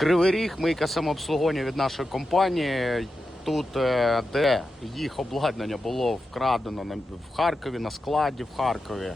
Кривий Ріг, мийка самообслуговування від нашої компанії. Тут, е, де їх обладнання було вкрадено в Харкові, на складі в Харкові.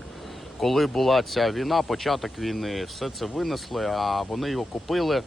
Коли була ця війна, початок війни, все це винесли, а вони його купили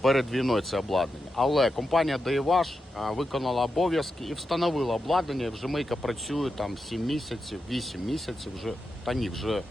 перед війною це обладнання. Але компанія Daewаш виконала обов'язки і встановила обладнання. І вже мийка працює там 7 місяців, 8 місяців вже, та ні, вже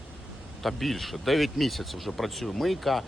та більше, 9 місяців вже працює мийка.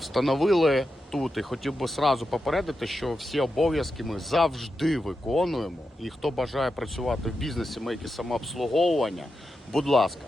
Встановили тут і хотів би сразу попередити, що всі обов'язки ми завжди виконуємо. І хто бажає працювати в бізнесі мийки самообслуговування, будь ласка.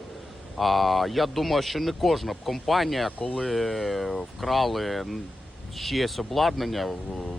А я думаю, що не кожна компанія, коли вкрали чиєсь обладнання,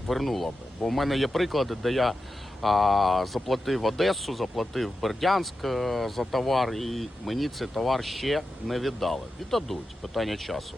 вернула б. Бо в мене є приклади, де я а, заплатив Одесу, заплатив Бердянськ е, за товар, і мені цей товар ще не віддали. Віддадуть питання часу.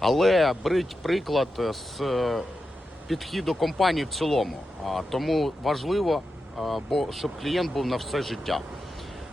Але беріть приклад з е, підходу компанії в цілому. Тому важливо, бо щоб клієнт був на все життя.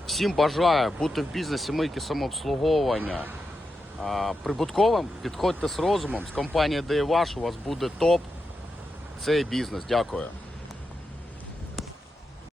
Всім бажаю бути в бізнесі мийки самообслуговування прибутковим. Підходьте з розумом. З компанії, де є ваш, у вас буде топ. Цей бізнес. Дякую.